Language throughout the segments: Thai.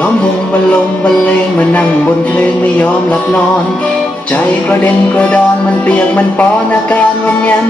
วงบรรลงบรรเลงมานั่งบนเพลงไม่ยอมหลับนอน ใจกระเด็นกระดอนมันเปียกมันปอนอาการงงงัน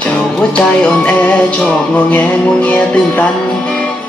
เจ้าหัวใจอ่อนแอชอบงอแงงวงเงียตื่นตัน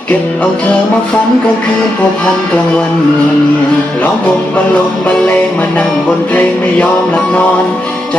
เก็บเอาเธอมาฝันกลางคืนพัวพันกลางวันเมื่อเนียล้อมวงบรรลงบรรเลงมานั่งบนเพลงไม่ยอมหลับนอน ใจ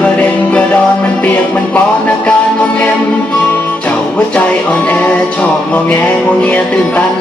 กระเด็นกระดอนมันเปียกมันปอนอาการงงแงมเจ้าหัวใจอ่อนแอชอบงอแงงวงเงียตื่นตัน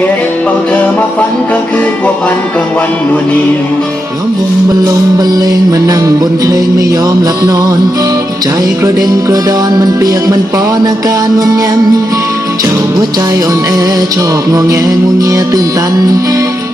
เก็บเอาเธอมาฝันกลางคืนพัวพันกลางวันนวลเนียล้อมวงบรรลงบรรเลงมานั่งบนเพลงไม่ยอมหลับนอน ใจกระเด็นกระดอนมันเปียกมันปอนอาการงอมแงมเจ้าหัวใจอ่อนแอชอบงอแงงวงเงียตื่นตัน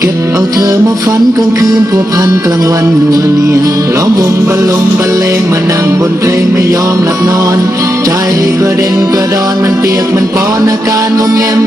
เก็บเอาเธอมาฝันกลางคืนพัวพันกลางวันนัวเนียล้อมวงบรรลงบรรเลงมานั่งบนเพลงไม่ยอมหลับนอน ใจกระเด็นกระดอนมันเปียกมันปอนอาการงอมแงม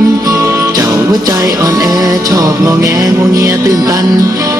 หัวใจอ่อนแอชอบงอแงงวงเงียตื่นตัน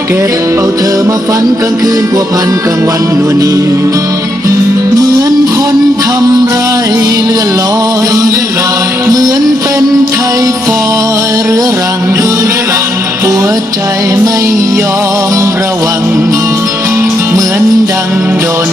เก็บเอาเธอมาฝันกลางคืนพัวพันกลางวันนัวเนียเหมือนคนทำไรเลื่อนลอย เหมือนเป็นไทฟอยเรื้อรัง หัวใจไม่ยอมระวัง เหมือนดังโดน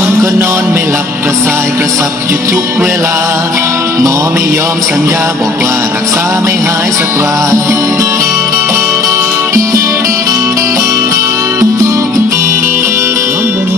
อนก็นอนไม่หลับกระสายกระสับอยู่ทุกเวลา หมอไม่ยอมสัญญาบอกว่ารักษาไม่หายสักราย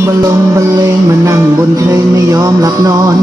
บลงบรรเลงมานั่งบนเพลงไม่ยอมหลับนอน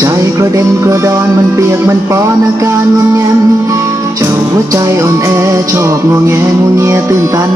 ใจกระเด็นกระดอนมันเปียกมันปอนอาการงงแงมเจ้าหัวใจอ่อนแอชอบงอแงงวงเงียตื่นตัน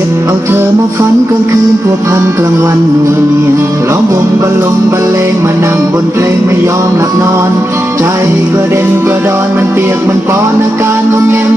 ก็บเอาเธอมาฝันกลางคืนพัวพันกลางวันนัวเนียล้อมวงบรรลงบรรเลงมานั่งบนเพลงไม่ยอมหลับนอน ใจกระเด็นกระดอนมันเปียกมันปอนอาการงงแงม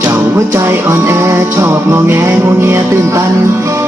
เจ้าหัวใจอ่อนแอชอบงอแงงวงเงียตื่นตัน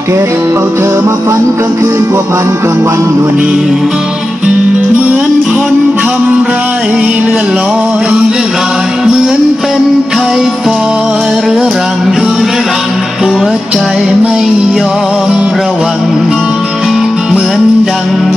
เก็บเอาเธอมาฝันกลางคืนพัวพันกลางวันนัวเนีย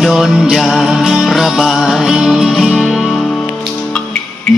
ดังโดนยาระบาย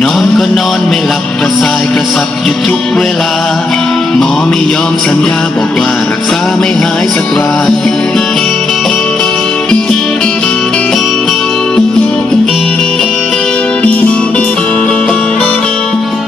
นอนก็นอนไม่หลับกระสายกระสับอยู่ทุกเวลา หมอไม่ยอมสัญญาบอกว่ารักษาไม่หายสักราย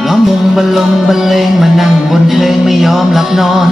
ล้อมวงบรรลงบรรเลงมานั่งบนเพลงไม่ยอมหลับนอน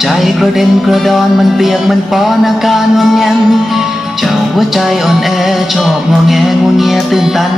ใจกระเด็นกระดอนมันเปียกมันปอนอาการงงแงง เจ้าหัวใจอ่อนแอชอบงอแงงวงเงียตื่นตัน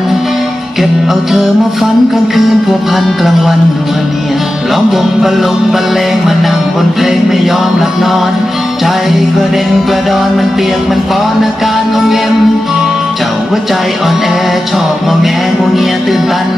เก็บเอาเธอมาฝันกลางคืนพัวพันกลางวันนัวเนียล้อมวงบรรลงบรรเลงมานั่งบนเพลงไม่ยอมหลับนอน ใจกระเด็นกระดอนมันเปียกมันป้อนอาการงงแงงเจ้าหัวใจอ่อนแอชอบงอแงงวงเงียตื่นตัน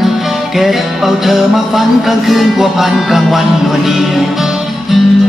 เก็บเอาเธอมาฝันกลางคืนพัวพันกลางวันนวลนี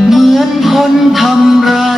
เหมือนคนทำไรเลื่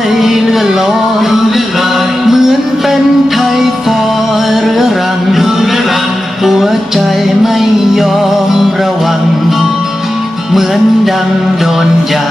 มือนดังโดนยา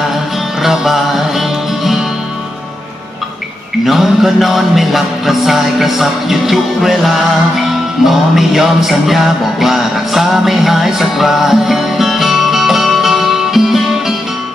ระบาย นอนก็นอนไม่หลับกระสายกระสับอยู่ทุกเวลา หมอไม่ยอมสัญญาบอกว่ารักษาไม่หายสักราย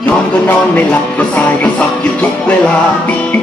นอนก็นอนไม่หลับกระสายกระสับอยู่ทุกเวลา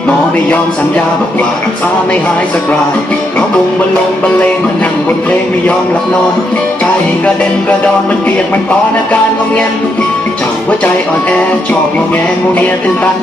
หมอไม่ยอมสัญญาบอกว่ารักษาไม่หายสักรายเพราะวงบรรลงบรรเลงมันนั่งบนเพลงไม่ยอมหลับนอนใจกระเด็นกระดอนมันเปียกมันปอนอาการงอมแงเจ้า หัวใจอ่อนแอชอบงอแงงวเงียตื่นตัน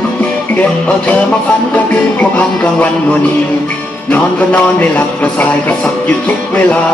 เก็บเอาเธอมาฝันกลางคืนพัวพันกลางวันนวลนีนอนก็นอนไม่หลับกระสายกระสับอยู่ทุกเวลา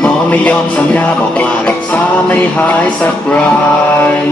หมอไม่ยอมสัญญาบอกว่ารักษาไม่หายสักราย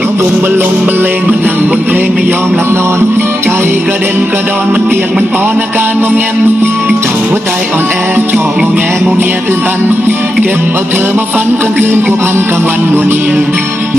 ล้อมวงบรรลงบรรเลงมันนั่งบนเพลงไม่ยอมหลับนอน ใจกระเด็นกระดอนมันเปียกมันปอนอาการงงแงมเจ้าหัวใจอ่อนแอชอบงงแงงงเงียตื่นตัน เก็บเอาเธอมาฝันกลางคืนพัวพันกลางวันนวลนี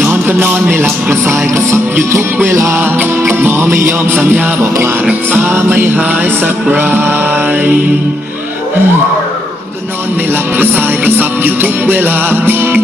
นอนก็นอนไม่หลับกระสายกระสับอยู่ทุกเวลา หมอไม่ยอมสัญญาบอกว่ารักษาไม่หายสักรายก็นอนไม่หลับกระสายกระสับอยู่ทุกเวลา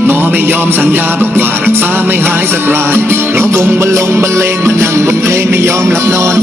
หมอไม่ยอมสัญญาบอกว่ารักษาไม่หายสักรายล้อมวงบรรลงบรรเลงมานั่งบนเพลงไม่ยอมหลับนอน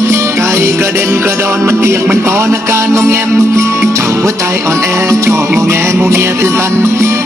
กระเด็นกระดอนมันเปียกมันปอนอาการงอมแงม เจ้าหัวใจอ่อนแอชอบงอแงงูเงียตื่นตัน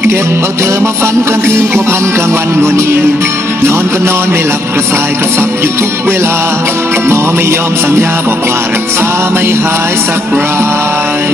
เก็บเอาเธอมาฝันกลางคืนพัวพันกลางวันนวลเนียนอนก็นอนไม่หลับกระสายกระสับอยู่ทุกเวลา หมอไม่ยอมสัญญาบอกว่ารักษาไม่หายสักราย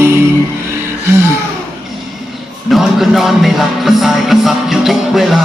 นอนก็นอนไม่หลับกระสายกระสับอยู่ทุกเวลา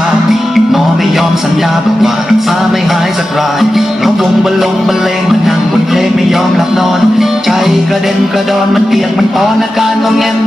หมอไม่ยอมสัญญาบอกว่ารักษาไม่หายสักรายร้องวงบรรลงบรรเล ยอมหลับนอน ใจกระเด็นกระดอนมันเปียกมันปอนอาการงอมแงม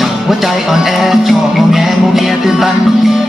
จ้าหัวใจอ่อนแอชอบงอแงงูเงียตื่นตัน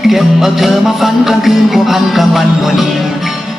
เก็บเอาเธอมาฝันกลางคืนพัวพันกลางวันวลนี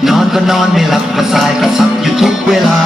นอนก็นอนไม่หลับกระสายกระสับอยู่ทุกเวลา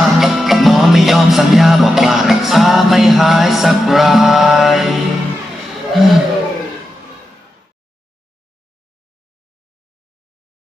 หมอไม่ยอมสัญญาบอกว่ารักษาไม่หายสักราย